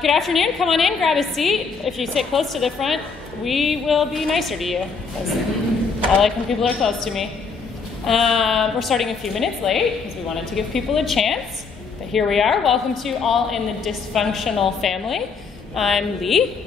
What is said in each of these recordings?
good afternoon. Come on in, grab a seat. If you sit close to the front, we will be nicer to you. I like when people are close to me. Um, we're starting a few minutes late because we wanted to give people a chance. But here we are. Welcome to all in the dysfunctional family. I'm Lee.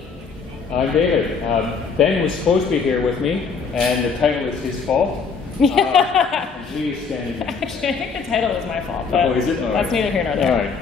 I'm David. Um, ben was supposed to be here with me, and the title is his fault. Uh, Lee is standing. Actually, I think the title is my fault, but Oh, is it? All that's right. neither here nor there.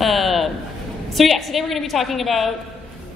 right. Um, so yeah, today we're going to be talking about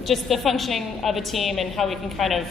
just the functioning of a team and how we can kind of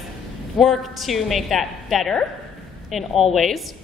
work to make that better in all ways.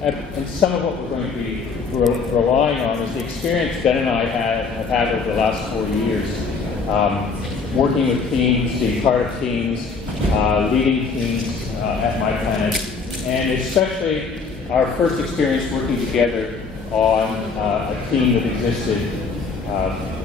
And, some of what we're going to be re- relying on is the experience Ben and I have had over the last four years, um, working with teams, being part of teams, uh, leading teams uh, at Myplanet, and especially our first experience working together on uh, a team that existed uh,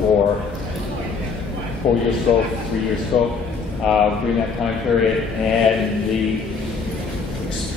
for four years ago, three years ago, uh, during that time period, and the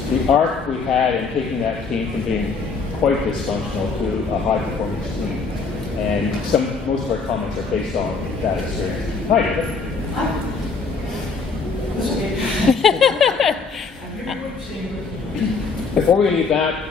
the arc we had in taking that team from being quite dysfunctional to a high performance team. And some most of our comments are based on that experience. Hi, David. Before we leave that,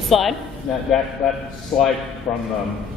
Slide. that, that, that slide from um,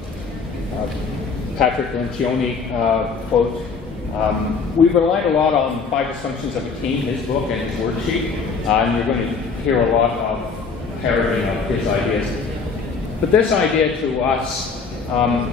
Patrick Lencioni uh, quote. Um, we've relied a lot on Five Dysfunctions of a Team, his book and his worksheet, uh, and you're going to hear a lot of parroting of his ideas. But this idea to us, um,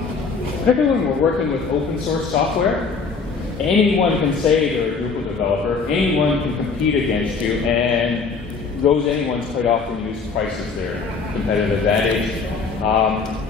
particularly when we're working with open source software, anyone can say they're a Drupal developer, anyone can compete against you, and those anyone's quite often use price as their competitive advantage. Um,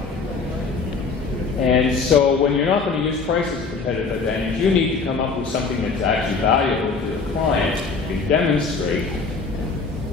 and so when you're not going to use price as a competitive advantage, you need to come up with something that's actually valuable to the client, can demonstrate,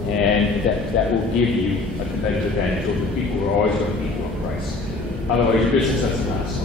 and that, that will give you a competitive advantage over people who are always going to you on price. Otherwise, your business doesn't last.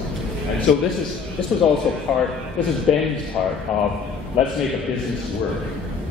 And so this is this was also part. This is Ben's part of let's make a business work,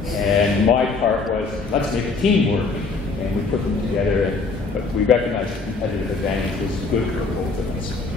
and my part was let's make a team work, and we put them together. And, but we recognize competitive advantage was good for both of us.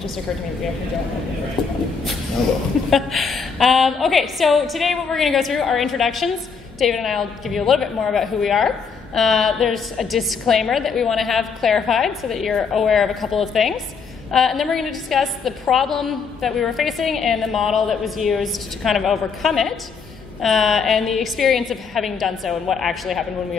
Just occurred to me that we have to do Oh um, okay, so today what we're going to go through are introductions. David and I will give you a little bit more about who we are. Uh, there's a disclaimer that we want to have clarified so that you're aware of a couple of things. Uh, and then we're going to discuss the problem that we were facing and the model that was used to kind of overcome it, uh, and the experience of having done so and what actually happened when we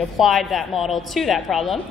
applied that model to that problem.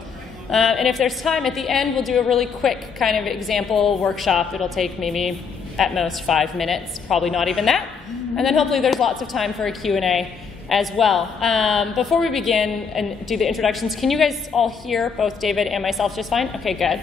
Uh, and if there's time at the end, we'll do a really quick kind of example workshop. It'll take maybe at most five minutes, probably not even that. And then hopefully there's lots of time for a Q&A as well. Um, before we begin and do the introductions, can you guys all hear both David and myself just fine? Okay, good.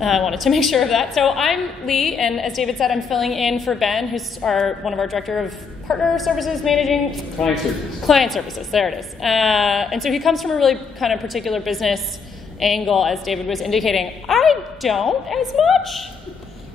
Uh, I wanted to make sure of that. So I'm Lee, and as David said, I'm filling in for Ben, who's our, one of our director of partner services managing Client services. client services there it is uh, and so he comes from a really kind of particular business angle as david was indicating. I don't as much.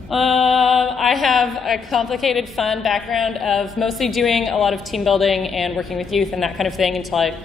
Uh, i have a complicated fun background of mostly doing a lot of team building and working with youth and that kind of thing until i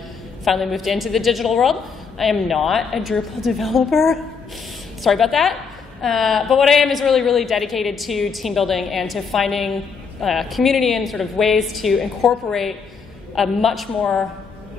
finally moved into the digital world. I am not a drupal developer. Sorry about that. Uh, but what i am is really really dedicated to team building and to finding uh, community and sort of ways to incorporate a much more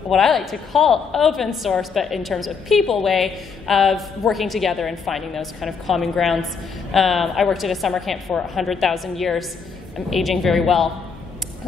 what I like to call open source, but in terms of people way of working together and finding those kind of common grounds. Um, I worked at a summer camp for 100,000 years. I'm aging very well.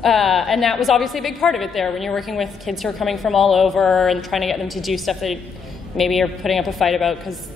Uh, and that was obviously a big part of it there when you're working with kids who are coming from all over and trying to get them to do stuff they maybe are putting up a fight about because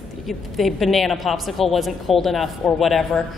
the banana popsicle wasn't cold enough or whatever.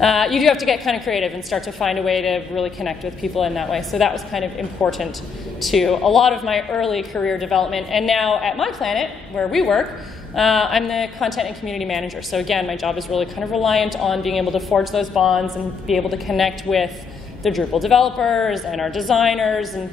Uh, you do have to get kind of creative and start to find a way to really connect with people in that way. So that was kind of important to a lot of my early career development. And now at Myplanet, where we work, uh, I'm the content and community manager. So again, my job is really kind of reliant on being able to forge those bonds and be able to connect with the Drupal developers and our designers and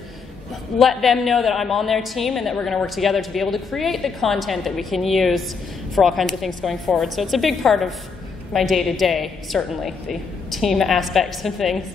let them know that I'm on their team and that we're going to work together to be able to create the content that we can use for all kinds of things going forward. So it's a big part of my day to day, certainly, the team aspects of things.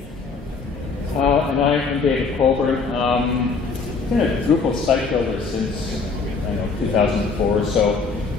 Uh, and I am David Colburn. Um, I've been a Drupal site builder since I know 2004 or so.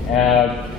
Uh,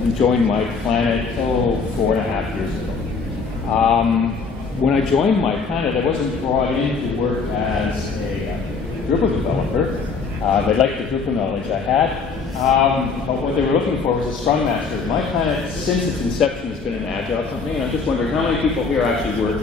and joined my planet, oh, four and a half years ago. Um, when I joined Myplanet, I wasn't brought in to work as a Drupal developer. Uh, they liked the Drupal knowledge I had, um, but what they were looking for was a Scrum Master. Myplanet, since its inception, has been an Agile company, and I'm just wondering how many people here actually work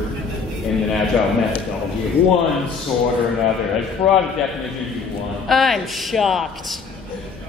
in an Agile methodology of one sort or another, as broad a definition as you want. I'm shocked.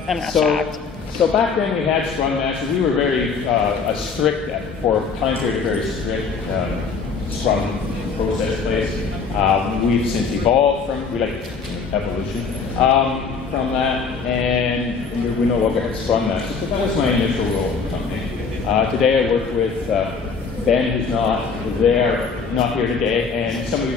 I'm not so, shocked. So back then we had Scrum Masters. We were very uh, strict at, for time period, very strict um, Scrum process place. Um, we've since evolved from, we like evolution, um, from that, and we no longer Scrum Masters, but that was my initial role in the company. Uh, today I work with uh, Ben, who's not there, not here today, and some of you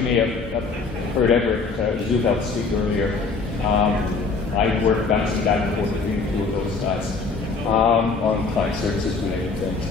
may have, have heard Everett uh, Zufelt speak earlier. Um, I work back and forth between two of those guys um, on client services related things,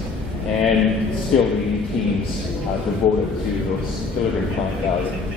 and still leading teams uh, devoted to those delivering client value.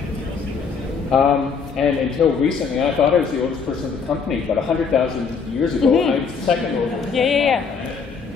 Um, and until recently, I thought I was the oldest person in the company, but 100,000 years ago, Mhm. I'm second oldest. Yeah, yeah,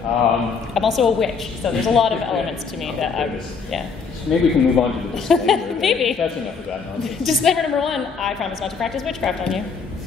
yeah. Um, I'm also a witch, so there's a lot of elements to me that I, yeah. maybe we can move on to the disclaimer. Maybe. That's enough of that nonsense. Disclaimer number one: I promise not to practice witchcraft on you,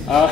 Uh,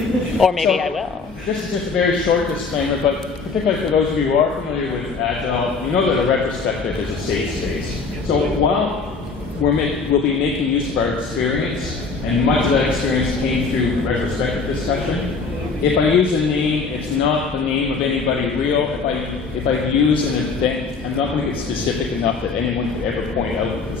or maybe So- I will. This is just a very short disclaimer, but particularly for those of you who are familiar with Agile, you know that a retrospective is a safe space. So while we're make, we'll be making use of our experience, and much of that experience came through retrospective discussion, if I use a name, it's not the name of anybody real. If I if I use an event, I'm not going to get specific enough that anyone could ever point out a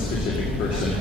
specific person.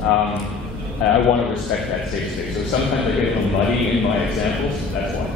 Um, I want to respect that safe space. So sometimes I get a little muddy in my examples. That's why.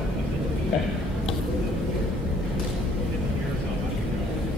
Okay.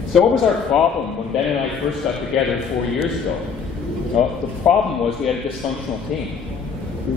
So what was our problem when Ben and I first got together four years ago? Well, the problem was we had a dysfunctional team.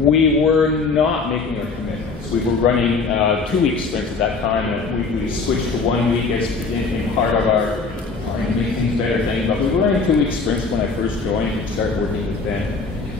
We were not making our commitments. We were running uh, two-week sprints at that time, and we, we switched to one week as in part of our, our make things better thing. But we were running two-week sprints when I first joined and started working with Ben,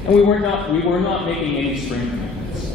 and we were not we were not making any sprint commitments.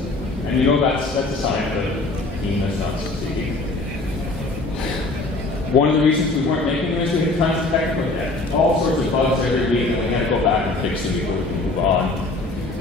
And you know that's that's a sign of a team that's not succeeding. One of the reasons we weren't making them is we had tons of technical debt. All sorts of bugs every week, and we had to go back and fix them before we could move on.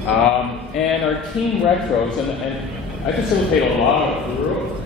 Um, and our team retros, and, and I facilitate a lot of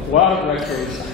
a lot of retros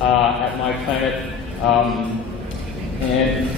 uh, at my planet, um, and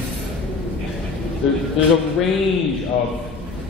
there, there's a range of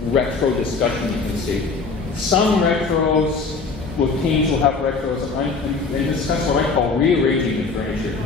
retro discussion you can see. Some retros, well, teams will have retros and, and discuss what I call rearranging the furniture.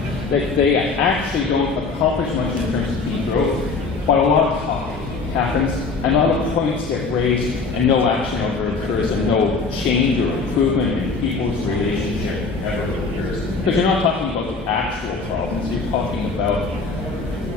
They, actually don't accomplish much in terms of team growth, but a lot of talking happens, and a lot of points get raised, and no action ever occurs, and no change or improvement in people's relationship ever occurs. Because you're not talking about the actual problems, you're talking about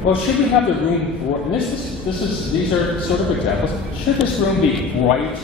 well, should we have the room? this is this is these are sort of examples. Should this room be bright,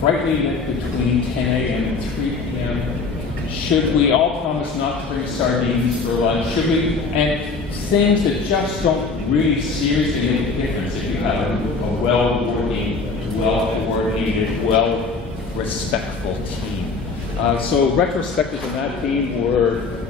brightly lit between 10 a.m. and 3 p.m.? Should we all promise not to bring sardines for lunch? Should we? And things that just don't really seriously make a difference if you have a, a well-working, well-coordinated, well-respectful team. Uh, so retrospectives on that team were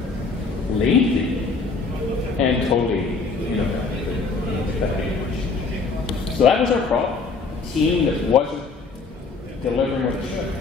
lengthy and totally ineffective. So that was our problem. Team that wasn't delivering what it should.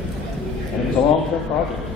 And it was a long-term project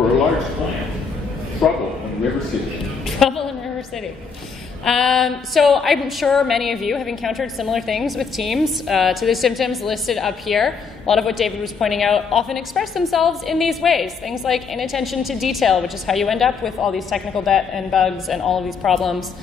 for a large client. Trouble in River City. Trouble in River City. Um, so I'm sure many of you have encountered similar things with teams. Uh, to the symptoms listed up here, a lot of what David was pointing out often express themselves in these ways. Things like inattention to detail, which is how you end up with all these technical debt and bugs and all of these problems.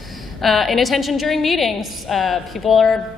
Uh, inattention during meetings. Uh, people are,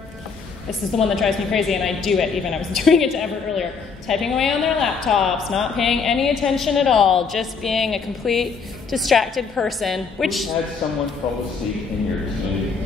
this is the one that drives me crazy, and I do it even. I was doing it to Everett earlier. Typing away on their laptops, not paying any attention at all, just being a complete distracted person, which. Who had someone fall asleep in your team?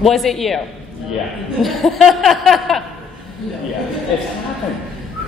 Was it you? Yeah. yeah. It's happened.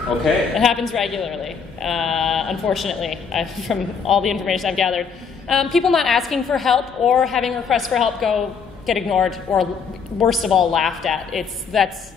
Okay? It happens regularly, uh, unfortunately, I, from all the information I've gathered. Um, people not asking for help or having requests for help go get ignored or, worst of all, laughed at. It's that's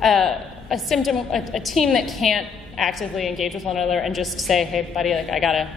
uh, a symptom. A, a team that can't actively engage with one another and just say, "Hey, buddy, like I got a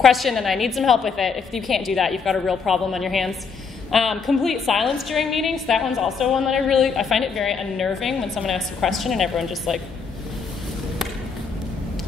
question and I need some help with it. If you can't do that, you've got a real problem on your hands. Um, complete silence during meetings. That one's also one that I really I find it very unnerving when someone asks a question and everyone just like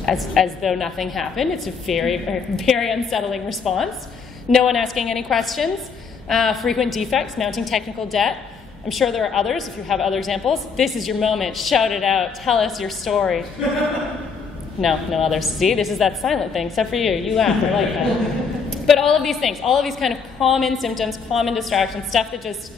as as though nothing happened. It's a very very unsettling response. No one asking any questions. Uh, frequent defects, mounting technical debt. I'm sure there are others. If you have other examples, this is your moment. Shout it out. Tell us your story. no, no others. See, this is that silent thing. Except for you. You laugh. I like that. But all of these things, all of these kind of common symptoms, common distractions, stuff that just,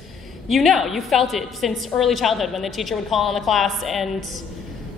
you know, you felt it since early childhood when the teacher would call on the class and,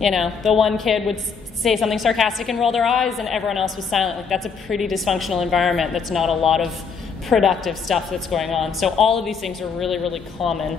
you know, the one kid would say something sarcastic and roll their eyes and everyone else was silent. Like, that's a pretty dysfunctional environment. That's not a lot of productive stuff that's going on. So, all of these things are really, really common.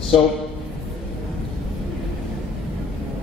So,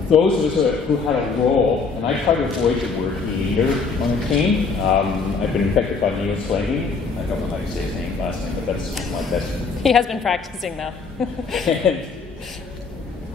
those of us who had a role, and I try to avoid the word leader on a team. Um, I've been infected by Neil Slaney. I don't know how you say his name last name, but that's my best. He has been practicing though. and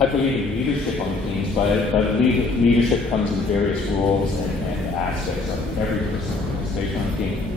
I believe in leadership on teams, but, but leadership comes in various roles and, and aspects of every person participation on team.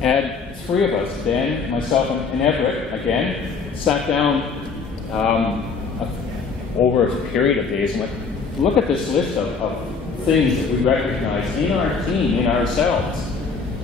And three of us, Dan, myself, and Everett, again, sat down um, over a period of days and went, look at this list of, of things that we recognize in our team, in ourselves.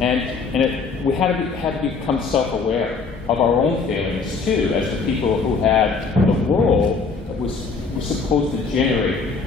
And, and it, we had to, be, had to become self aware of our own failings too, as the people who had the role that was, was supposed to generate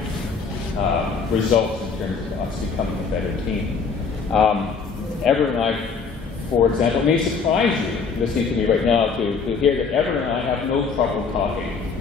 uh, results in terms of us becoming a better team. Um, Everett and I, for example, it may surprise you listening to me right now to, to hear that Everett and I have no trouble talking.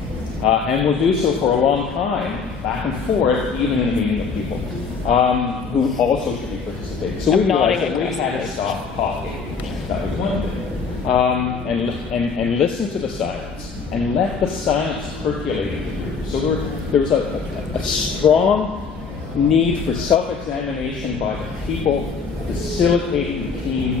Uh, and will do so for a long time back and forth, even in a meeting of people um, who also should be participating. So we realized that we had to stop talking. That was one thing. Um, and, and, and listen to the silence and let the silence percolate. So there, there was a, a, a strong need for self examination by the people facilitating the team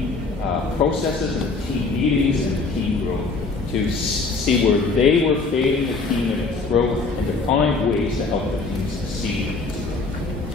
uh, processes and the team meetings and the team growth to see where they were failing the team and its growth and to find ways to help the team succeed.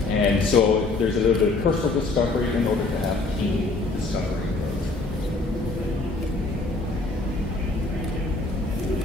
And so there's a little bit of personal discovery in order to have team discovery.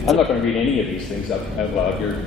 I'm not going to read any of these things out, out loud. You're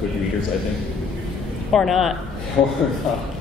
good readers, I think. Or not. or not.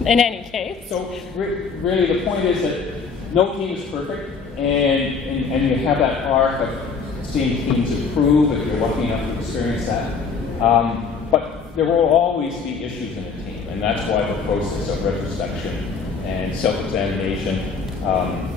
In any case. So, re- really, the point is that no team is perfect, and, and, and you have that arc of seeing teams improve if you're lucky enough to experience that. Um, but there will always be issues in a team, and that's why the process of retrospection and self-examination um,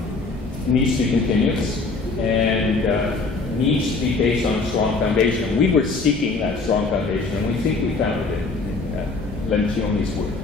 needs to be continuous and uh, needs to be based on a strong foundation. We were seeking that strong foundation, and we think we found it in uh, Lencioni's work.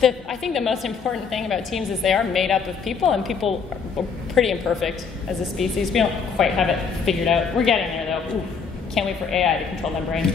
The, I think the most important thing about teams is they are made up of people, and people are pretty imperfect as a species. We don't quite have it figured out. We're getting there, though. Ooh, can't wait for AI to control my brain.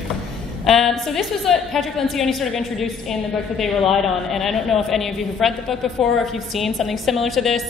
Um, so this was what Patrick Lencioni sort of introduced in the book that they relied on, and I don't know if any of you have read the book before or if you've seen something similar to this,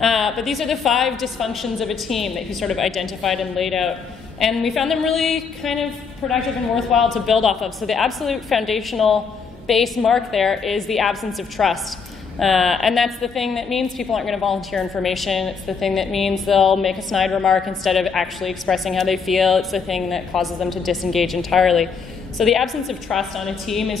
uh, but these are the five dysfunctions of a team that he sort of identified and laid out. And we found them really kind of productive and worthwhile to build off of. So the absolute foundational base mark there is the absence of trust. Uh, and that's the thing that means people aren't going to volunteer information. It's the thing that means they'll make a snide remark instead of actually expressing how they feel. It's the thing that causes them to disengage entirely. So the absence of trust on a team is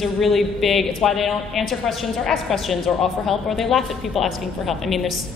a really big. It's why they don't answer questions or ask questions or offer help or they laugh at people asking for help. I mean, there's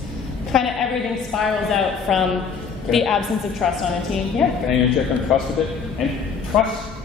kind of everything spirals out from the absence of trust on a team. Yeah. Can I interject on trust a bit? And trust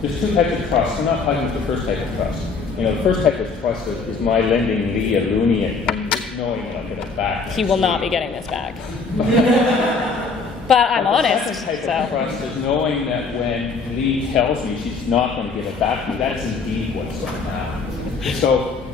there's two types of trust. I'm not talking about the first type of trust. You know, the first type of trust is, is my lending Lee a loonie and, knowing that I'll get it back. He will not be getting this back. but I'm but honest. The second type so. of trust is knowing that when Lee tells me she's not going to give it back, that is indeed what's going to happen. So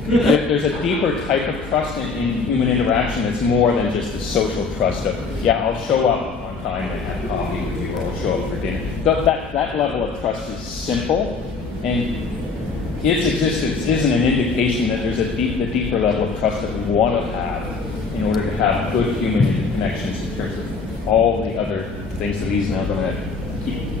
there's a deeper type of trust in, in human interaction that's more than just the social trust of, yeah, I'll show up time and have coffee with you or show up for dinner. That, that, that level of trust is simple, and its existence isn't an indication that there's a deep, the deeper level of trust that we want to have in order to have good human connections in terms of all the other things that he's now going to keep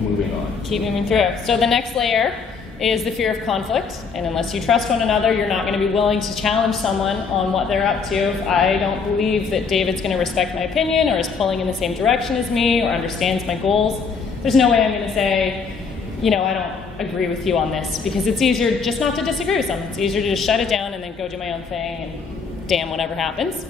moving on. Keep moving through. So the next layer is the fear of conflict. And unless you trust one another, you're not going to be willing to challenge someone on what they're up to. If I don't believe that David's going to respect my opinion or is pulling in the same direction as me or understands my goals, there's no way I'm going to say, you know, I don't agree with you on this because it's easier just not to disagree with someone. It's easier to just shut it down and then go do my own thing and damn whatever happens.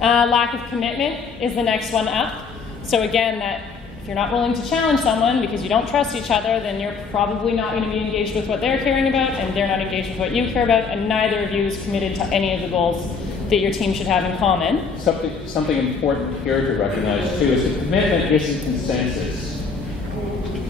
Uh, lack of commitment is the next one up. So again, that you're not willing to challenge someone because you don't trust each other, then you're probably not going to be engaged with what they're caring about, and they're not engaged with what you care about, and neither of you is committed to any of the goals that your team should have in common. Something, something important here to recognize too is that commitment isn't consensus.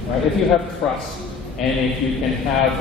Right? If you have trust and if you can have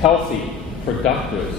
healthy, productive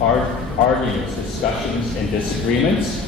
arguments, discussions, and disagreements,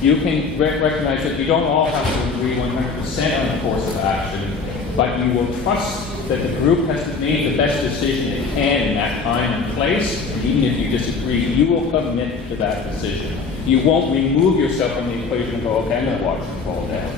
you can re- recognize that you don't all have to agree 100% on the course of action, but you will trust that the group has made the best decision it can in that time and place. And even if you disagree, you will commit to that decision. You won't remove yourself from the equation and go, okay, I'm going to watch it fall down.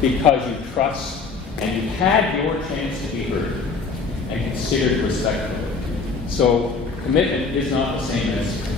Because you trust and you've had your chance to be heard and considered respectfully. So commitment is not the same as.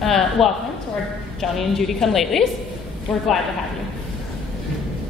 Uh, welcome to our Johnny and Judy Come Latelys. We're glad to have you.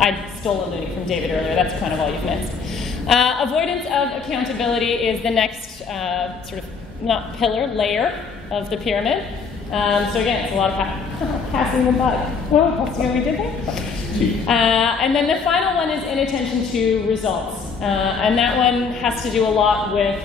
I stole a loonie from David earlier. That's kind of all you've missed. Uh, avoidance of accountability is the next uh, sort of not pillar, layer of the pyramid. Um, so again, it's a lot of pa- passing the buck. Well, see what we did there. Uh, and then the final one is inattention to results. Uh, and that one has to do a lot with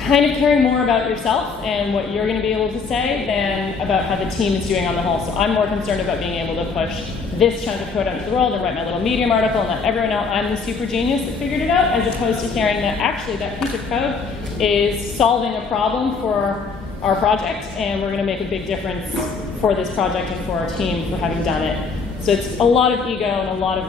kind of caring more about yourself and what you're going to be able to say than about how the team is doing on the whole. So I'm more concerned about being able to push this chunk of code out into the world and write my little Medium article and let everyone know I'm the super genius that figured it out, as opposed to caring that actually that piece of code is solving a problem for our project and we're going to make a big difference for this project and for our team for having done it. So it's a lot of ego and a lot of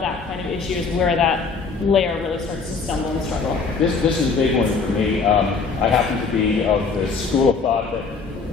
that kind of issue is where that layer really starts to stumble and struggle. This, this is a big one for me. Um, I happen to be of the school of thought that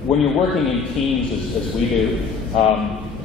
when you're working in teams, as, as we do, um,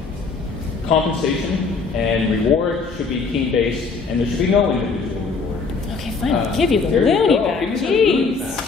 compensation and reward should be team based, and there should be no individual reward. Okay, fine. Uh, give you the loonie back. Jeez.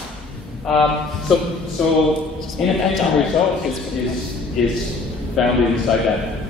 Um, so, so inattention results is, is, is found inside that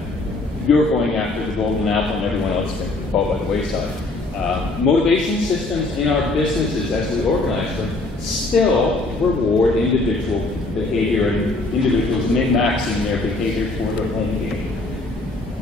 you're going after the golden apple and everyone else can fall by the wayside. Uh, motivation systems in our businesses as we organize them still reward individual behavior and individuals min-maxing their behavior for their own gain.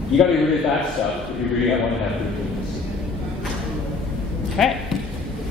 You got to get rid of that stuff if you really want to have good business. Right.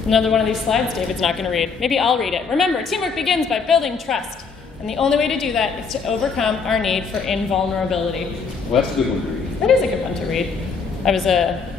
Another one of these slides David's not going to read. Maybe I'll read it. Remember, teamwork begins by building trust. And the only way to do that is to overcome our need for invulnerability. Well, that's a good one to read. That is a good one to read. I was uh,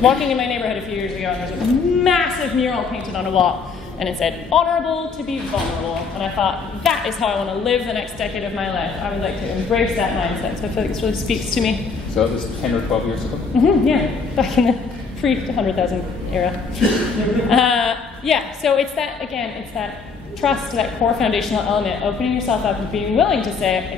walking in my neighborhood a few years ago, and there was a massive mural painted on a wall. And it said, honorable to be vulnerable. And I thought, that is how I want to live the next decade of my life. I would like to embrace that mindset. So I feel like this really speaks to me. So it was 10 or 12 years ago? Mm-hmm, yeah, back in the pre 100,000 era. uh, yeah, so it's that, again, it's that trust, that core foundational element, opening yourself up and being willing to say, I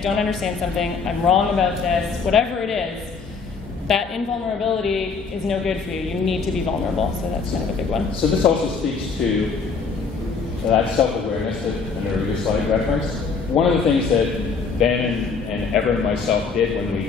don't understand something, I'm wrong about this, whatever it is. That invulnerability is no good for you. You need to be vulnerable. So that's kind of a big one. So this also speaks to that self-awareness that an earlier slide referenced. One of the things that Ben and, and Ever and myself did when we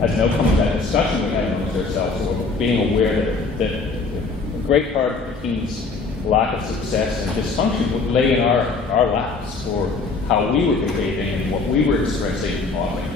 an outcome of that discussion we had amongst ourselves, or being aware that, that a great part of the team's lack of success and dysfunction would lay in our, our laps, or how we were behaving and what we were expressing and modeling.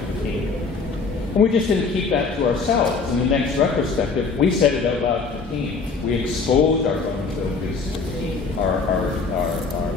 And we just didn't keep that to ourselves. In the next retrospective, we said it out loud to the team. We exposed our vulnerabilities to the team, our, our, our, our,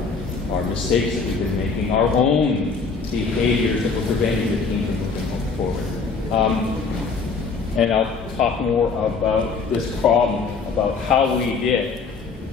our mistakes that we've been making, our own behaviors that were preventing the team from moving forward. Um, and I'll talk more about this problem, about how we did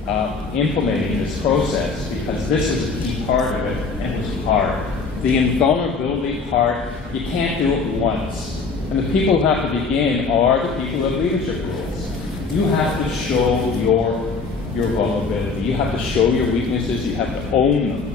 uh, implementing this process, because this is a key part of it, and it was hard. The invulnerability part, you can't do it once. And the people who have to begin are the people of leadership roles. You have to show your, your vulnerability. You have to show your weaknesses. You have to own them.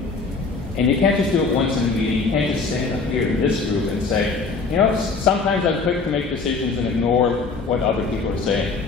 And you can't just do it once in a meeting. You can't just stand up here in this group and say, you know, sometimes I'm quick to make decisions and ignore what other people are saying.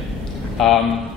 Um,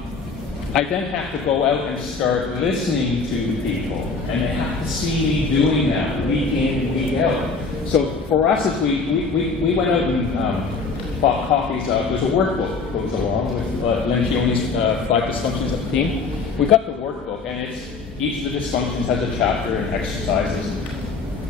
I then have to go out and start listening to people, and they have to see me doing that week in, week out. So for us, as we, we, we, we went out and um, bought copies of, there's a workbook that goes along with uh, Lencioni's uh, Five Dysfunctions of the Team. We got the workbook, and it's each of the dysfunctions has a chapter and exercises,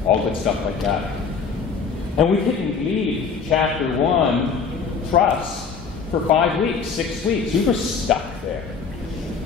all good stuff like that. And we didn't leave chapter one, trust, for five weeks, six weeks. We were stuck there.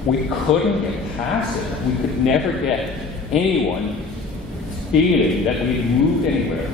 We couldn't get past it. We could never get anyone feeling that we'd moved anywhere.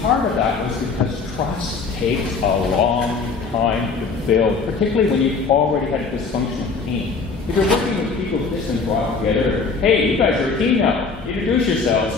Part of that was because trust takes a long time to build, particularly when you've already had a dysfunctional team. If you're working with people who just been brought together, hey, you guys are a team now, introduce yourselves.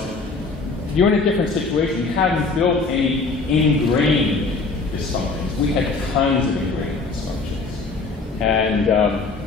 You're in a different situation. You haven't built any ingrained dysfunctions. We had tons of ingrained dysfunctions. And um,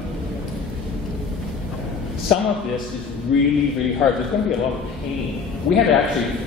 some of this is really, really hard. There's going to be a lot of pain. We had to actually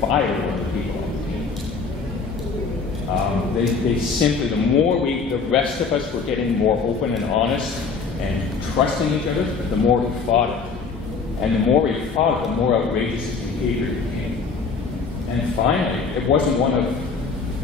fire one of the people. Um, they, they simply, the more we, the rest of us were getting more open and honest and trusting each other, the more we fought it. And the more we fought it, the more outrageous the behavior became. And finally, it wasn't one of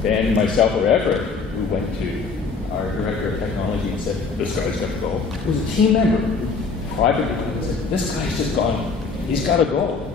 Ben, myself, or Everett who went to our director of technology and said, this guy's got to go. It was a team member privately said, this guy's just gone, he's got to go.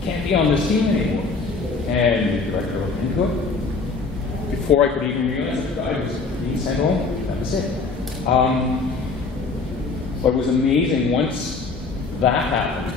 Can't be on this team anymore. And the director looked into. Before I could even realize the guy was being sent home. That was it. Um, but it was amazing once that happened,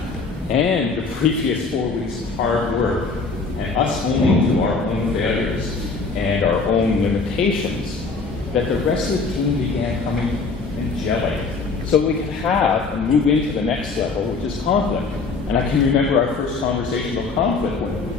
and the previous four weeks of hard work, and us owning to our own failures and our own limitations, that the rest of the team began coming and gelling so we could have and move into the next level, which is conflict. And I can remember our first conversation about conflict when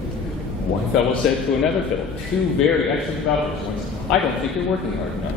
one fellow said to another fellow, two very excellent developers, I don't think you're working hard enough.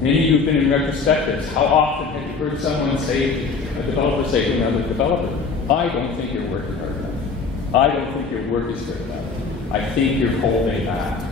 Many of you have been in retrospectives. How often have you heard someone say, a developer say to another developer, I don't think you're working hard enough. I don't think your work is good enough. I think you're holding back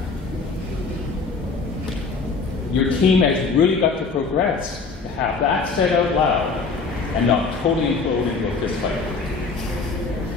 your team has really got to progress to have that said out loud and not totally implode into a fistfight.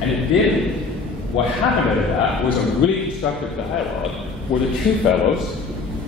And it did. What happened out of that was a really constructive dialogue where the two fellows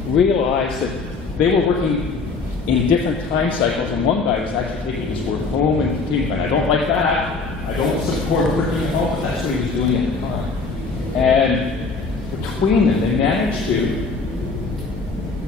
realized that they were working in different time cycles, and one guy was actually taking his work home and continuing, and I don't like that. I don't support working at home, but that's what he was doing at the time. And between them, they managed to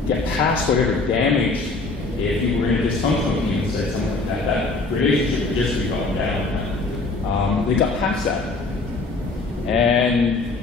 get past whatever damage if you were in a dysfunctional team said something like that, that relationship would just be going down. Um, they got past that and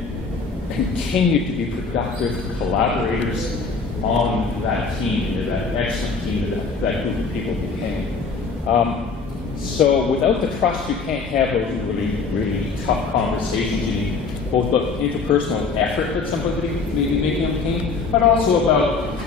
continued to be productive collaborators on that team, that excellent team that that group of people became. Um, so without the trust, you can't have those really, really tough conversations. You need both the interpersonal effort that somebody may be making on team, but also about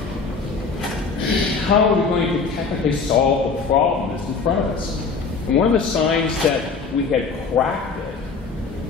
how are we going to technically solve the problem that's in front of us? And one of the signs that we had cracked it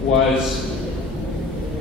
was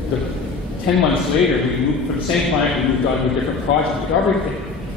the 10 months later, we moved, for the same client, we moved on to a different project. Already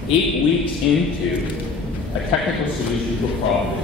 eight weeks into a technical solution to a problem.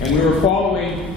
And we were following,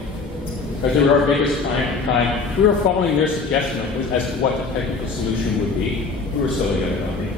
because they were our biggest client at the time, we were following their suggestion as to what the technical solution would be. We were still a young company.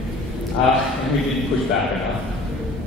Uh, and we didn't push back enough.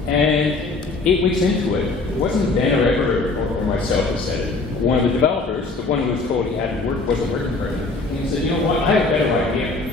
And eight weeks into it, it wasn't Ben or or, or myself who said it. One of the developers, the one who was told he hadn't worked, wasn't working for him, he said, you know what, I have a better idea.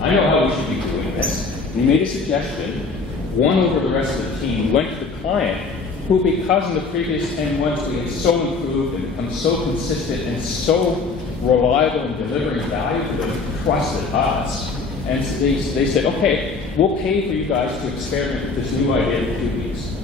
I know how we should be doing this. And he made a suggestion, won over the rest of the team, went to the client, who because in the previous 10 months we had so improved and become so consistent and so reliable in delivering value to them, trusted us. And so they, they said, okay, we'll pay for you guys to experiment with this new idea for two weeks.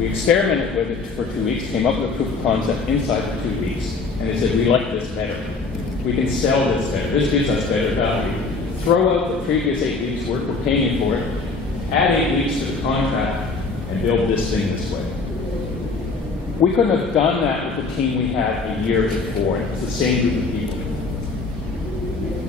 We experimented with it for two weeks, came up with a proof of concept inside of two weeks, and they said, we like this better. We can sell this better. This gives us better value. Throw out the previous eight weeks' work, we're paying for it. Add eight weeks to the contract and build this thing this way. We couldn't have done that with the team we had a year before. It was the same group of people.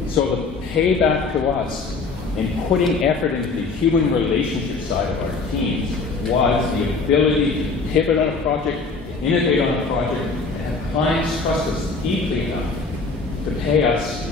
So the payback to us in putting effort into the human relationship side of our teams was the ability to pivot on a project, innovate on a project, and have clients trust us deeply enough to pay us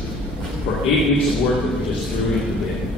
for eight weeks of work that we just threw into the bin.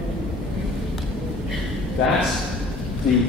That's the,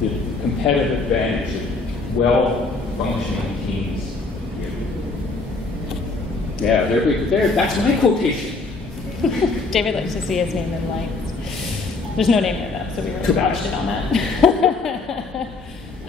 the competitive advantage of well-functioning teams. Yeah, there, we, there, that's my quotation. David likes to see his name in lights. There's no name in that, so we really Too bad. watched it on that.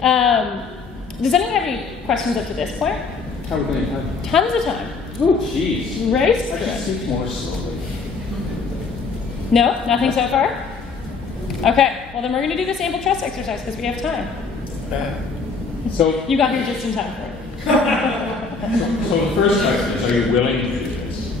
um, does anyone have any questions up to this point? How are we going to? Tons of time. Oh, jeez. Right? I just speak more slowly. No? Nothing so far? Okay, well then we're going to do the sample trust exercise because we have time. So, You got here just in time for it. so the first question is, are you willing to do this?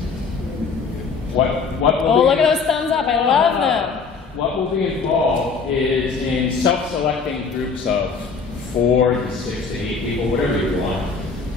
What, what will Oh, look at those thumbs up. I love them. What will be involved is in self-selecting groups of four to six to eight people, whatever you want.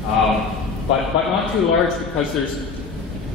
Um, but, but not too large because there's,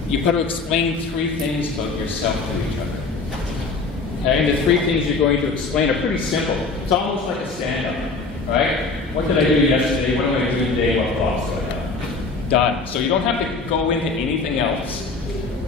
you've got to explain three things about yourself to each other. Okay, and the three things you're going to explain are pretty simple. It's almost like a stand-up, right? What did I do yesterday? What am I going to do today? What thoughts do I have? Done. So you don't have to go into anything else.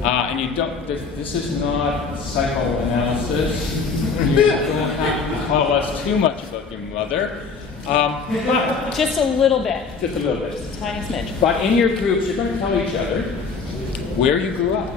Uh, and you don't, this, this is not psychoanalysis. You don't have to tell us too much about your mother. Um, but Just a little bit. just a little bit. Just A tiny smidge. But in your groups, you're going to tell each other where you grew up.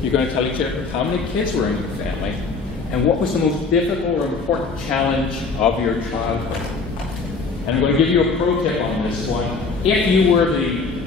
You're going to tell each other how many kids were in your family and what was the most difficult or important challenge of your childhood. And I'm going to give you a pro tip on this one. If you were the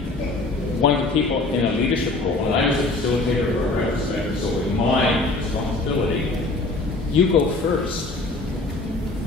one of the people in a leadership role, and I was a facilitator or a representative, so it was my responsibility, you go first.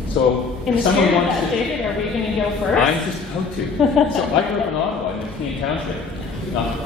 So In the if someone of wants that, to David, are we going to go first? I'm just how to. so I grew up in Ottawa in McKean Township. Not,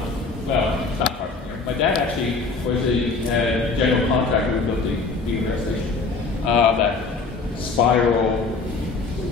well, it's not far from here. My dad actually was a uh, general contractor who built the Beaver Station. Uh, that spiral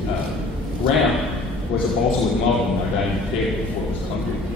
uh, ramp was a balsa wood model my dad paid before it was concrete.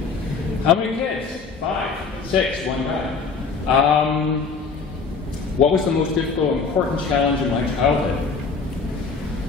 How many kids? Five, six, one guy. Um, what was the most difficult, or important challenge in my childhood?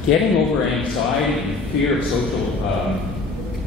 getting over anxiety and fear of social um,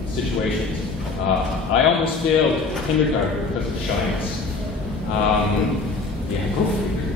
situations. Uh, I almost failed kindergarten because of shyness. Um, yeah, go figure.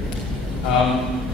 Um,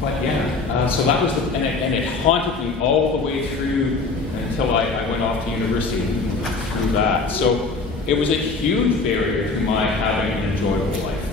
but yeah, uh, so that was the, and it, and it haunted me all the way through until I, I went off to university through that. So it was a huge barrier to my having an enjoyable life.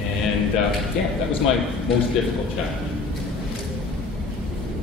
And uh, yeah, that was my most difficult challenge.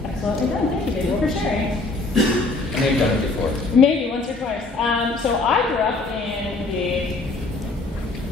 Excellently done. Thank you, David, for sharing. And they've done it before. Maybe once or twice. Um, so I grew up in the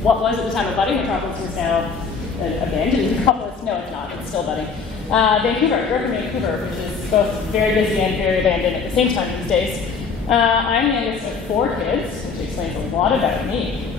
what was at the time a budding metropolis is now an abandoned metropolis. No, it's not. It's still budding. Uh, Vancouver. I grew up in Vancouver, which is both very busy and very abandoned at the same time these days. Uh, I'm the youngest of four kids, explains a lot about me.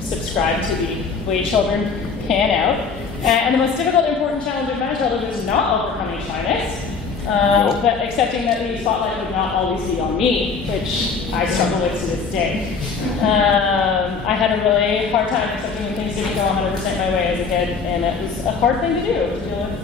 Subscribe to the way children pan out. And the most difficult, important challenge of my childhood was not overcoming shyness, uh, Nope. but accepting that the spotlight would not always be on me, which I struggle with to this day. Um, I had a really hard time accepting when things didn't go 100% my way as a kid, and it was a hard thing to do to deal with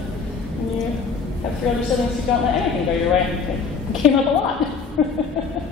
when you have three older siblings who don't let anything go your way. It came up a lot.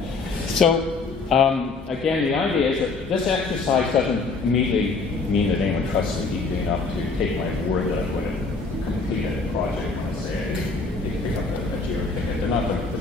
So, um, again, the idea is that this exercise doesn't immediately mean that anyone trusts me deeply enough to take my word that I'm going to complete a project when I say I did pick up a, a ticket. They're not going to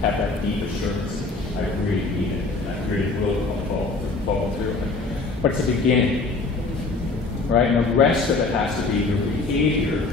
have that deep assurance. I really need it, and I really will follow, follow through. But it's a beginning, right? And the rest of it has to be your behavior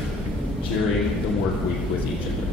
during the work week with each other.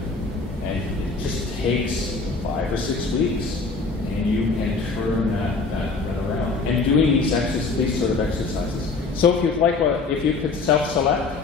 And it just takes five or six weeks, and you can turn that, that, that around. And doing these exercises, these sort of exercises. So if you'd like, a, if you could self-select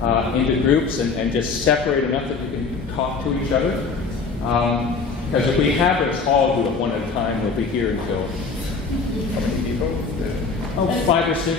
uh, into groups and, and just separate enough that you can talk to each other. Because if we have us all do it one at a time, we'll be here until people? Oh, five or six,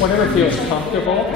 whatever feels comfortable.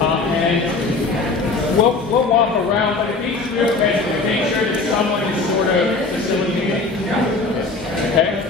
Uh, and we'll, we'll walk around, but if each group has to make sure that someone is sort of facilitating. Okay?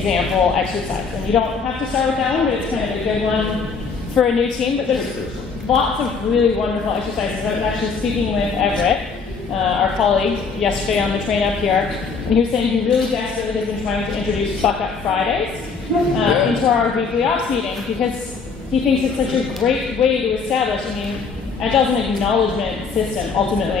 Example exercise. And you don't have to start with that one, but it's kind of a good one for a new team. But there's lots of really wonderful exercises. I was actually speaking with Everett, uh, our colleague, yesterday on the train up here, and he was saying he really desperately has been trying to introduce Fuck Up Fridays uh, into our weekly ops meeting because he thinks it's such a great way to establish. I mean, Agile's an acknowledgement system. Ultimately,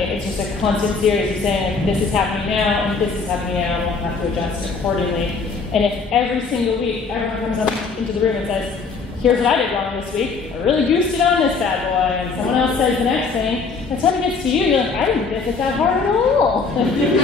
it's just a constant series of saying this is happening now and this is happening now, and we'll have to adjust accordingly. And if every single week everyone comes up into the room and says, here's what I did wrong this week. I really goosed it on this bad boy. And someone else says the next thing. Time it gets to you, you're like, I didn't guess it that hard at all. 30% revenue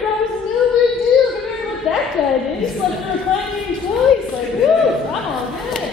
growth is no big deal compared to what that guy did. He slept through a client meeting twice. Like, woo, I'm all good.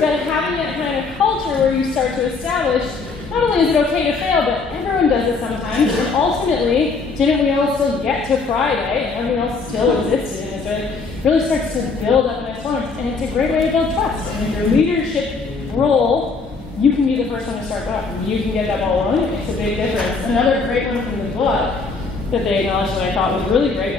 But having that kind of culture where you start to establish not only is it okay to fail, but everyone does it sometimes. And ultimately, didn't we all still get to Friday? And everyone else still existed in this way. It really starts to build up nice bonds. And it's a great way to build trust. And if your leadership role, you can be the first one to start off. You can get that ball rolling. It's a big difference. Another great one from the book that they acknowledged that I thought was really great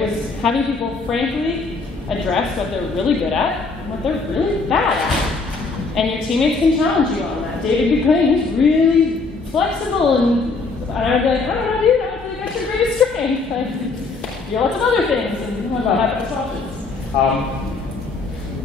was having people frankly address what they're really good at and what they're really bad at. And your teammates can challenge you on that. David Duquesne is really flexible and, and I was like, I don't know, dude, I don't think that's your greatest strength. Like, you lots of other things and about having options. Um,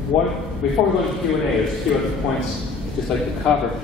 what, before we go into Q&A, there's a few other points just like to cover.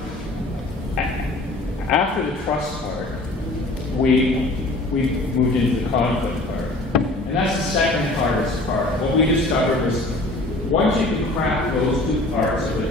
After the trust part, we we moved into the conflict part. And that's the second hardest part. What we discovered was once you can craft those two parts of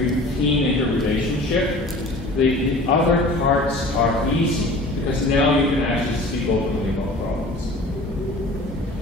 routine interrelationship, the, the other parts are easy because now you can actually speak openly about problems.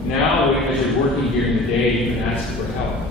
Now, as you're working during the day, you can ask for help.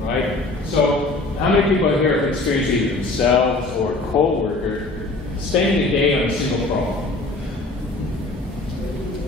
Right? So, how many people here have experienced either themselves or a coworker spending a day on a single problem?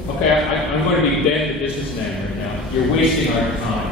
Okay, I, am going to be dead to businessman right now. You're wasting our time.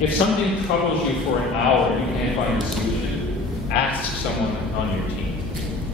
If something troubles you for an hour you can't find a solution, ask someone on your team.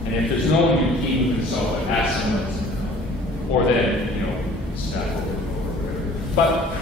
And if there's no one in your team who can solve it, ask someone else. Or then, you know, staff or whatever. But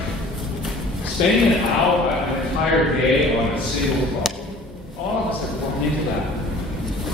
spending an hour, uh, an entire day on a single problem, all of us have run into that.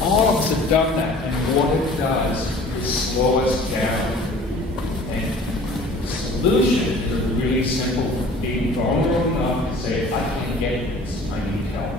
All of us have done that. And what it does is slow us down solution is really simple. Being vulnerable enough to say, I can't get this, I need help.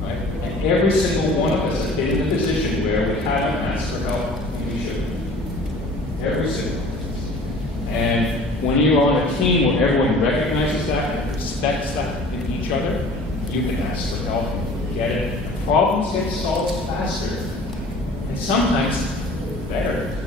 Right? And every single one of us has been in a position where we haven't asked for help and we should. Every single one. Of us. And when you're on a team where everyone recognizes that and respects that in each other, you can ask for help, and get it. Problems get solved faster, and sometimes better.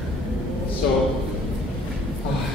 So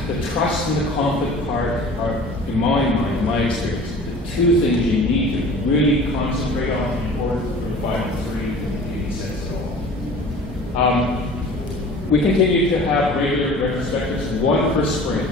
the trust and the conflict part are, in my mind, my experience, the two things you need to really concentrate on in order to provide three complete sense at all. Um, we continue to have regular retrospectives, one per sprint.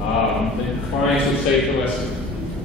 Um, the clients would say to us,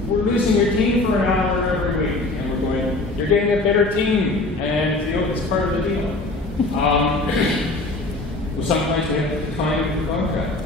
we're losing your team for an hour every week. And we're going, you're getting a better team, and you know, it's part of the deal. Um, well, sometimes we have to decline the contract.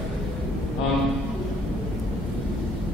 Um,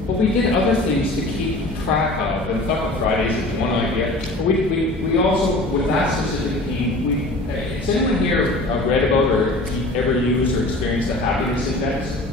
but we did other things to keep track of, and Fuck Fridays is one idea. But we, we, we also, with that specific team, we, has anyone here uh, read about or ever used or experienced a happiness index?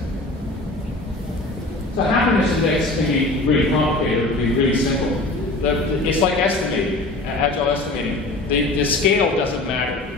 So happiness index can be really complicated, it can be really simple. The, the, it's like estimating, agile estimating. The, the scale doesn't matter.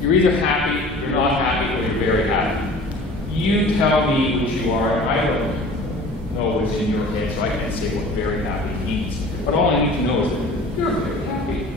You're either happy, you're not happy, or you're very happy. You tell me what you are, I don't. know what's in your head, so I can't say what very happy means. But all I need to know is you're very happy,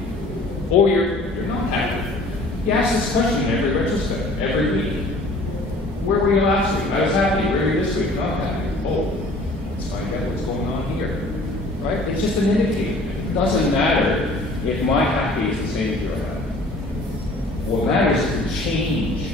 or you're, you're not happy. You ask this question every retrospect, every week. Where were you last week? I was happy. Where were you this week? Not happy. Oh, let's find out what's going on here. Right? It's just an indicator. It doesn't matter if my happy is the same as your happy. What matters is the change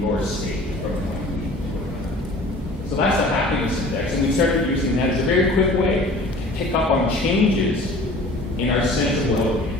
your state from. So that's the happiness index, and we started using that as a very quick way to pick up on changes in our sense of well-being.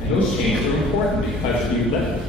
And those changes are important because you let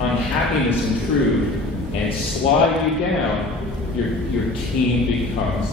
unhappiness intrude and slide you down, your, your team becomes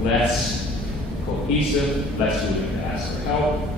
less cohesive, less willing to ask for help,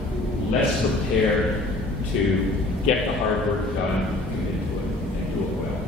less prepared to get the hard work done, commit to it, and do it well.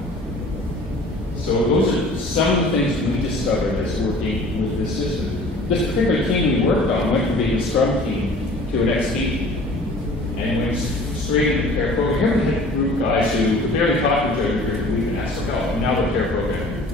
So those are some of the things we discovered as working with this system. This particular team we worked on went from being a Scrum team to an XP, and went straight into the pair program. Here we had a group of guys who barely talking to each other, we even asked for help, and now they're pair program.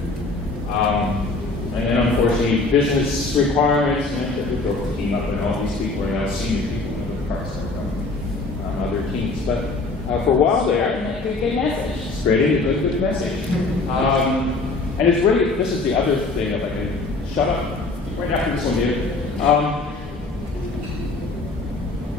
Um, and then unfortunately, business requirements meant that the team up, and all these people are now senior people in other parts of um, other teams. But uh, for a while there, And a good, good message. straight into good, good message. Um, and it's really, this is the other thing, if I can shut up right after this one here. Um,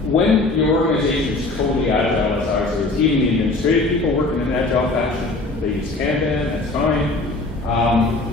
when your organization is totally out agile as ours is, even the administrative people work in an agile fashion. They use Kanban, that's fine. Um,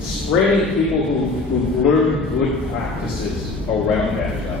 spreading people who, who learn good practices around agile.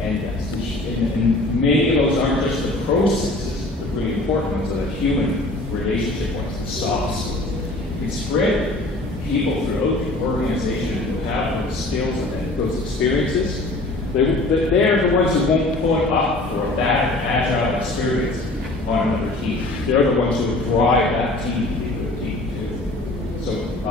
And, and, those aren't just the processes, the really important ones, are the human relationship ones, the soft skills. You spread people throughout the organization who have those skills and those experiences. They, they're the ones who won't put up for that agile experience on another team. They're the ones who drive that team to be a team too. So uh,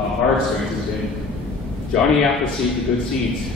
our experience has been Johnny Appleseed the good seeds.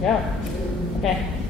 Yeah. Okay.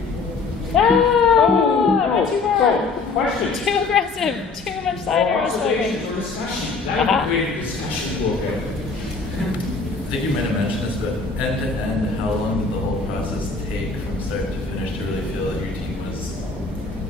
Not too far. So, questions? Too aggressive. Too much side Or arrow observations or discussion. That Uh-huh. would create a discussion book. I think you might have mentioned this, but end to end, how long did the whole process take from start to finish to really feel that your team was?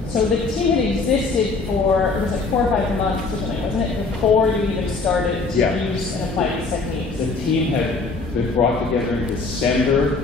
So the team had existed for, it was like four or five months or something, wasn't it? Before you even started to Yeah. use and apply these techniques. The team had been brought together in December.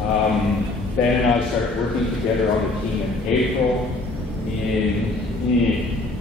Um, ben and I started working together on the team in April. In, in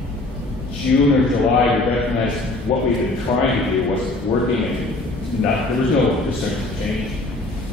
June or July, we recognized what we've been trying to do wasn't working and not, there was no discernible change.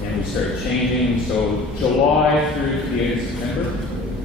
And we started changing, so July through to the end of September,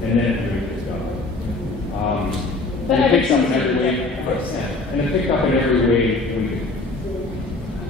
and then it really picked up. Um, But and it picked up in every way, and it picked up in every way we could.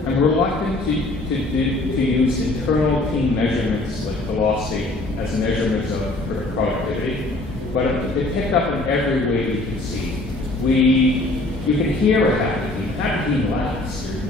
I'm reluctant to, to, do- to use internal team measurements like velocity as measurements of productivity, but it, it picked up in every way we can see. We, you can hear a happy team. Happy team laughs during.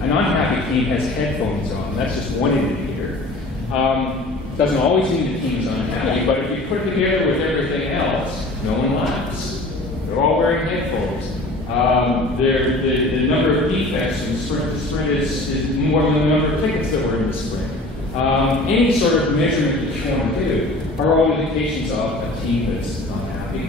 An unhappy team has headphones on. That's just one indicator. Um, doesn't always mean the team's unhappy, but if you put it together with everything else, no one laughs. They're all wearing headphones. Um, there- the, the number of defects in sprint to sprint is, is more than the number of tickets that were in the sprint. Um, any sort of measurement that you want to do are all indications of a team that's not happy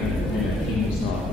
and, a team that's not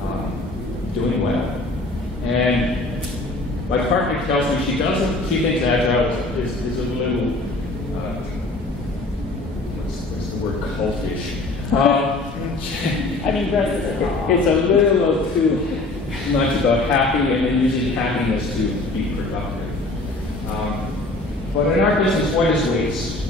um, doing well. And my partner tells me she doesn't, she thinks agile is, is a little, uh, what's, what's the word, cultish. Um, I mean, it's a little too much about happy and then using happiness to be productive. Um, but in our business, what is waste?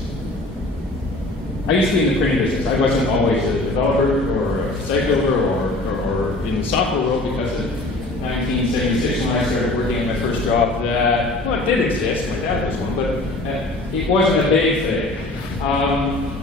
I used to be in the printing business. I wasn't always a developer or a builder or, or, or in the software world because in 1976 when I started working at my first job that, well, it did exist. My dad was one, but uh, it wasn't a big thing. Um,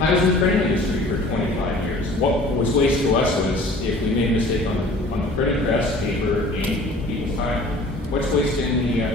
I was in the printing industry for 25 years. What was waste to us was if we made a mistake on the, on the printing press, paper, ink, people's time. What's wasted in the, uh,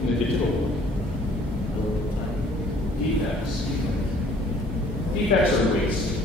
in the digital world? Defects. Defects are waste.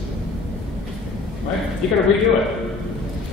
Right? You gotta redo it.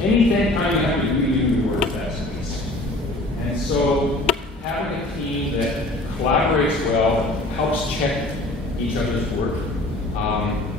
Anything time you have to redo your work, that's waste. And so having a team that collaborates well, helps check each other's work, um,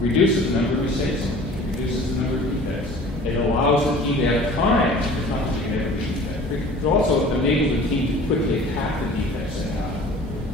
reduces the number of mistakes, reduces the number of defects. It allows the team to have time to concentrate on every defect. It also enables the team to quickly attack the defects they have.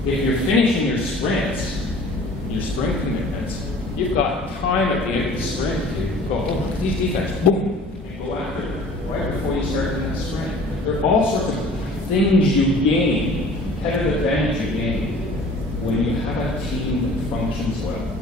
If you're finishing your sprints, your sprint commitments, you've got time at the end of the sprint to go, oh, these defects, boom, and go after them right before you start the next sprint. There are all sorts of things you gain, competitive advantage you gain when you have a team that functions well.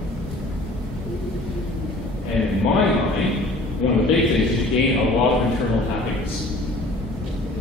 And in my mind, one of the big things is you gain a lot of internal happiness.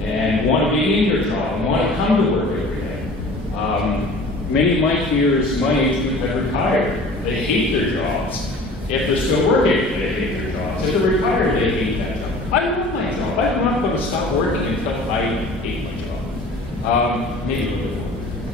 And want to be in your job, want to come to work every day. Um, many of my peers, my age group, have retired. They hate their jobs. If they're still working, they hate their jobs. If they're retired, they hate that job. I love my job. I'm not going to stop working until I hate my job. Um, maybe a little.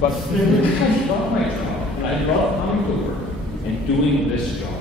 But I love my job, and I love coming to work and doing this job.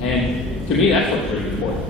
And to me, that's what's really important.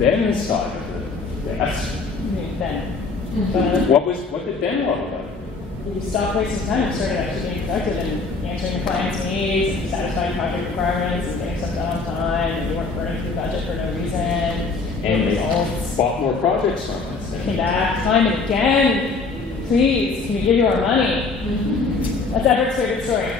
From Ben's side of Then. But what was what did love about it? you stop wasting time and start actually being productive and answering your clients' needs and satisfying project requirements and getting stuff done on time and you weren't burning through budget for no reason. And they results. bought more projects from us. Came back time and again. Please, can we give you our money? Mm-hmm. That's Everett's favorite story.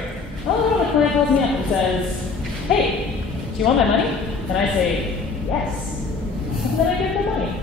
Oh, when a client calls me up and says, Hey, do you want my money? And I say, Yes. Then I money.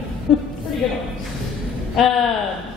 Pretty good one. Uh,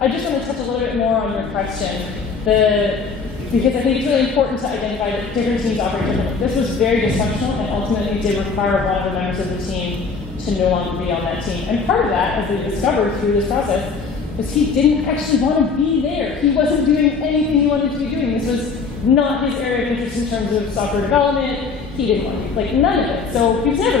I just want to touch a little bit more on your question. The because I think it's really important to identify that different teams operate differently. This was very dysfunctional and ultimately did require one of the members of the team to no longer be on that team. And part of that, as they discovered through this process, was he didn't actually want to be there. He wasn't doing anything he wanted to be doing. This was not his area of interest in terms of software development. He didn't want to, like none of it. So he was never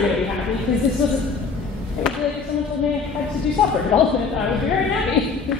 going to be happy because this wasn't. It was like if someone told me I had to do software development, I would be very happy.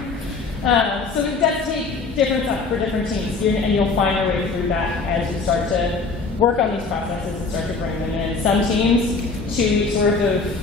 Um, so it does take different stuff for different teams, and you'll find your way through that as you start to work on these processes and start to bring them in. Some teams choose sort of,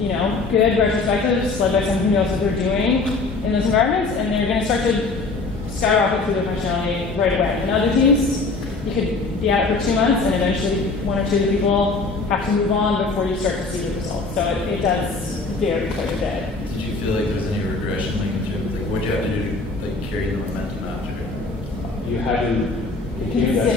you know, good retrospectives led by someone who knows what they're doing in those environments, and they're going to start to skyrocket through the functionality right away. And other teams, you could be at it for two months, and eventually one or two of the people have to move on before you start to see the. So it, it does vary quite a bit. Did you feel like there was any regression, like in terms of like what you have to do to like carry the momentum after? You had to continue that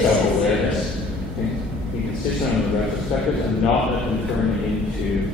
self-awareness, be consistent on the retrospectives, and not let them turn into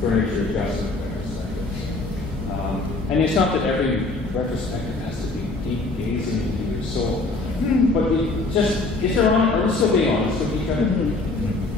furniture adjustment retrospectives. Um, and it's not that every retrospective has to be deep gazing into your soul, but you just is there on? Are we still being honest with each other?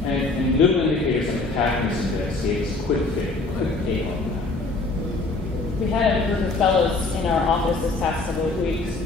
And, and indicators like gave us a quick fit, quick take on that. We had a group of fellows in our office this past couple of weeks,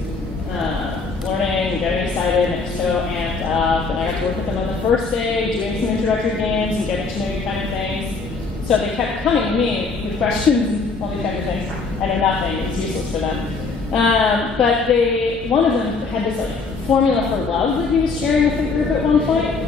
uh, learning, getting excited, and so amped up. And I got to work with them on the first day, doing some introductory games and getting to know you kind of things. So they kept coming to me with questions, all these kind of things. I know nothing; it's useless for them. Um, but they, one of them had this like formula for love that he was sharing with the group at one point,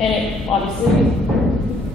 and it obviously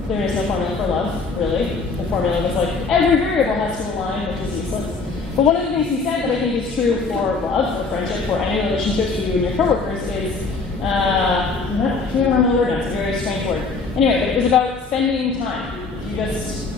there is no formula for love, really. The formula was like every variable has to align, which is useless. But one of the things he said that I think is true for love, for friendship, for any relationships with you and your coworkers is, uh, not, I can't remember the word now, it's a very strange word. Anyway, it was about spending time. You just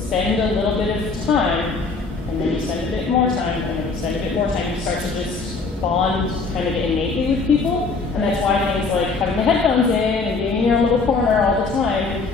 spend a little bit of time, and then you spend a bit more time, and then you spend a bit more time, you start to just bond kind of innately with people. And that's why things like having the headphones in and being in your own little corner all the time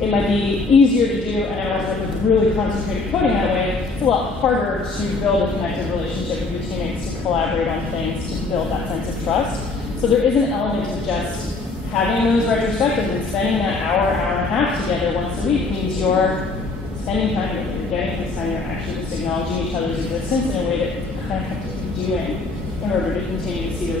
it might be easier to do an worth of really concentrated coding that way. It's a lot harder to build a connected relationship with your teammates, to collaborate on things, to build that sense of trust. So there is an element of just having those retrospectives and spending that hour, hour and a half together once a week means you're spending time you're getting this time, you're actually just acknowledging each other's existence in a way that you kind of have to keep doing in order to continue to see the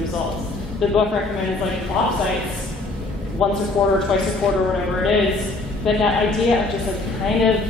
results. The book recommends like flop sites once a quarter, twice a quarter, whatever it is, but that idea of just like kind of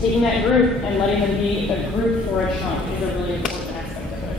taking that group and letting them be a group for a chunk is a really important aspect of it.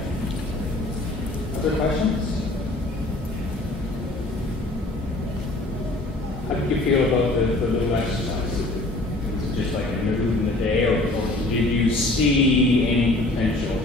Other questions? How did you feel about the, the little exercise? Was it just like in the room in the day, or, or did you see any potential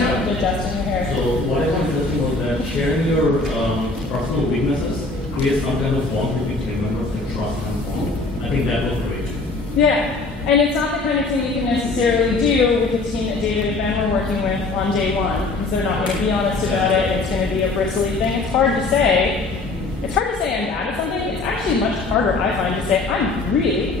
So what I want to say was that sharing your um, personal weaknesses creates some kind of bond between team members and trust and bond. I think that was great. Yeah. And it's not the kind of thing you can necessarily do with the team that David and Ben were working with on day one, because they're not going to be honest about it. It's going to be a bristly thing. It's hard to say. It's hard to say I'm bad at something. It's actually much harder, I find, to say I'm really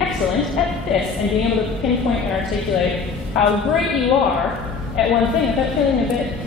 excellent at this, and being able to pinpoint and articulate how great you are at one thing without feeling a bit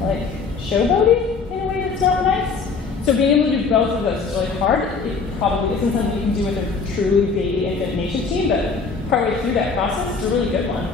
like showboating in a way that's not nice. So being able to do both of those is really hard. It probably isn't something you can do with a truly baby infant nation team, but partway through that process, it's a really good one.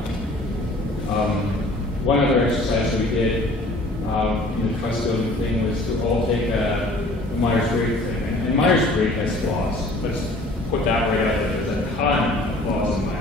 Um, one other exercise we did um, in the trust building thing was to all take a, a Myers-Briggs thing. And, and Myers-Briggs has flaws. Let's put that right out there. There's a ton of flaws in Myers-Briggs.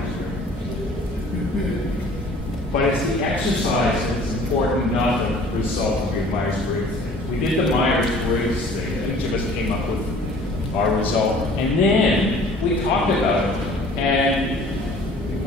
But it's the exercise that's important, not the result of your Myers-Briggs. We did the Myers-Briggs thing, each of us came up with our result. And then we talked about it. And,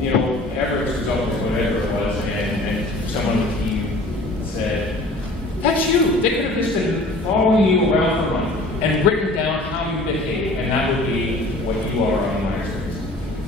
you know, average result was whatever it was, and, and someone on the team said, That's you. They could have just been following you around for money and written down how you behave, and that would be what you are on Myers-Briggs.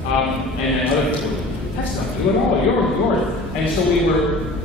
Um, and other people, that's not you at all. You're yours. And so we were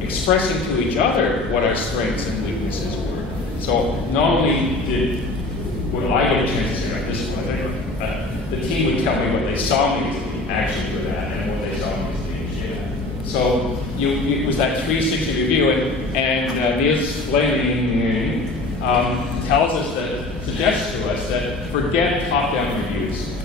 expressing to each other what our strengths and weaknesses were. So not only did would I get a chance to say this is what I uh, the team would tell me what they saw me as being actually good at and what they saw me as being shit at. So you, it was that 360 review, and, and uh, Fleming um, tells us that, suggests to us that forget top-down reviews.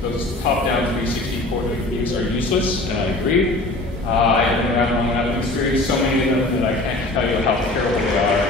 Those top-down 360 quarterly reviews are useless, and I agree. Uh, I've been around long enough, I've experienced so many of them that I can't tell you how terrible they are.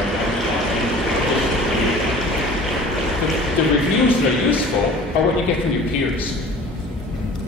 The, the reviews that are useful are what you get from your peers.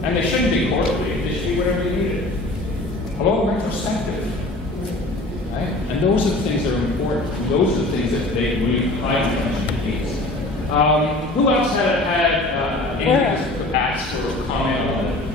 And they shouldn't be quarterly, they should be whatever you need it. Hello, retrospective. Right? And those are the things that are important. Those are the things that they really high attention needs. Um, who else had, had uh, to ask or comment on it?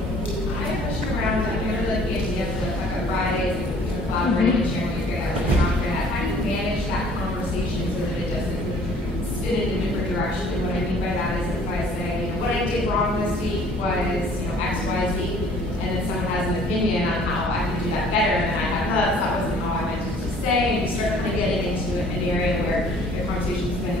I have a question around, I really like the idea of the like Fridays mm-hmm. and collaborating and sharing your great ideas around that. How do you manage that conversation so that it doesn't spin in a different direction? And what I mean by that is if I say, you know, what I did wrong this week was, you know, X, Y, Z, and then someone has an opinion on how I can do that better, and then I have, oh, that's not wasn't how I meant to say, and you start kind of getting into an area where your conversation's been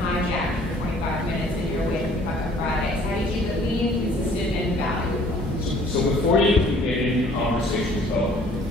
hijacked for 25 minutes and you're away from fucking Fridays. How do you keep it lean, consistent, and valuable? So before you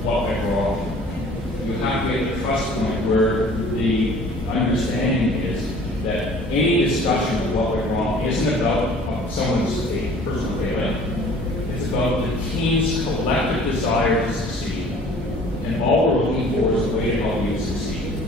what went wrong, you have to get to the trust point where the understanding is that any discussion of what went wrong isn't about someone's personal failing. It's about the team's collective desire to succeed. And all we're looking for is a way to help you succeed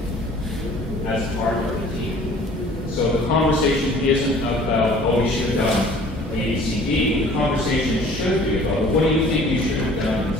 as part of the team. So the conversation isn't about, oh, you should have done A, B, C, D. The conversation should be about, what do you think you should have done?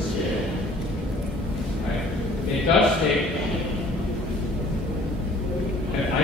It does take, and I,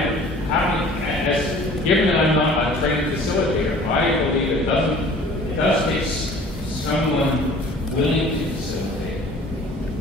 having, as, given that I'm not a trained facilitator, I believe it doesn't, it does take s- someone willing to facilitate,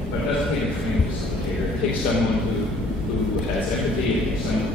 but it doesn't take a trained facilitator. It takes someone who, who has empathy, it takes someone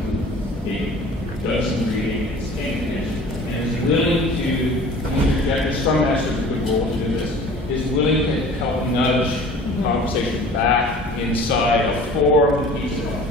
who maybe does some reading, is paying attention, and is willing to interject. The Scrum Master is a good role to do this, is willing to help nudge conversation back inside a forum piece of it.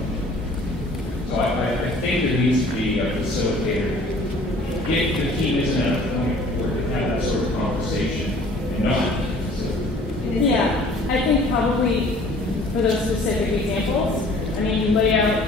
So I, I, I think there needs to be a facilitator. If the team isn't at a point where they have that sort of conversation, and not. Yeah, I think probably for those specific examples, I mean, you lay out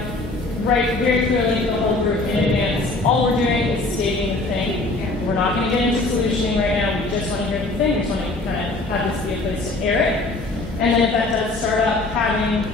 right very clearly to the whole group in advance. All we're doing is stating the thing. We're not going to get into solutioning right now. We just want to hear the thing. We just want to kind of have this be a place to air it. And then if that does start up having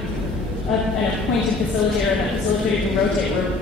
a, an appointed facilitator, and that facilitator can rotate. We're,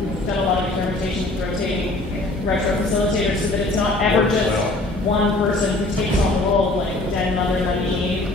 we've done a lot of experimentations with rotating retro facilitators so that it's not ever Works just well. one person who takes on the role of like dead mother, let me,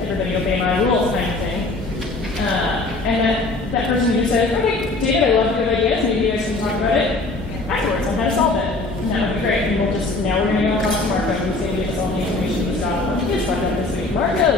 everybody obey my rules kind of thing. Uh, and that, that person who said, okay, David, I love your ideas, maybe you guys can talk about it afterwards on how to solve it. And that would be great. And we'll just, now we're going to go across to Marco and say, give us all the information we've got. What kids fucked up this week? Marco,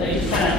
like just kind of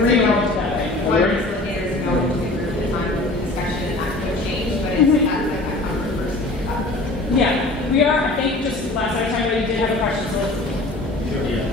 reroll it that way. One facilitators know to group the time of the discussion and act for change, but it's mm-hmm. that's like my comfort first. We are, I think, just last night, time we did have a question, so let's Yeah.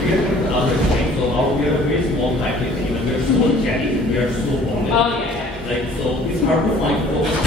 We have another thing, so now we are a very small package, team, and we are so chatty, we are so bonded. Oh, yeah. Like, so it's hard to find focus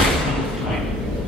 time.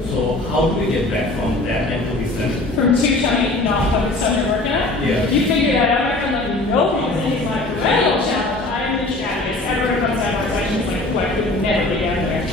So how do we get back from that and to this level? From two tiny not focused on your working out. Yeah. You figured that out. I can let you know because it's my perennial challenge. I'm the chattiest. Everyone comes out of our sessions like, what, we would never be out there.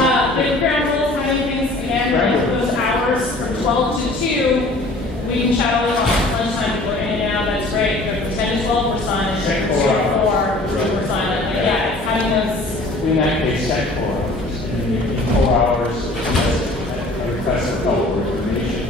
Uh, the ground rules, having things again, like those hours from 12 to 2, we can chat all along. Lunchtime, we're in and out, that's great. But from 10 to 12, we're silent. Check 2 four to hours. 4, we're silent. Like, yeah, it's having those. In that case, set four hours, and in four hours, a request for help or information.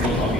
No copy.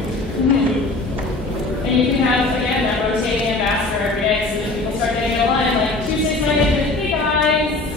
And you can have, again, that rotating ambassador every day, so that people start getting in line, like Tuesdays, Mondays, hey guys,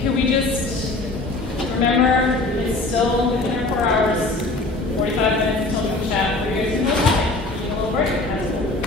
can we just remember, it's still in there four hours, forty-five minutes until we chat, we're going to go live, you a little break, that's cool.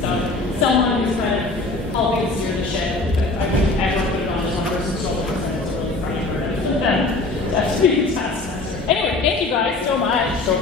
So, someone who's kind of helping steer the ship, but I wouldn't ever put it on just one person's shoulders, and it's really funny for them, that's being taskmaster. Anyway, thank you guys so much. So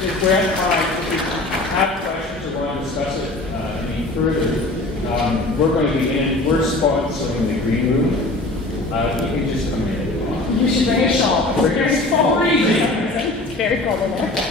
if time, if you have questions or want to discuss it uh, any further, um, we're going to be in, we're sponsoring the green room. Uh, You can just come in. You should bring a shawl. It's freezing. It's very cold in there.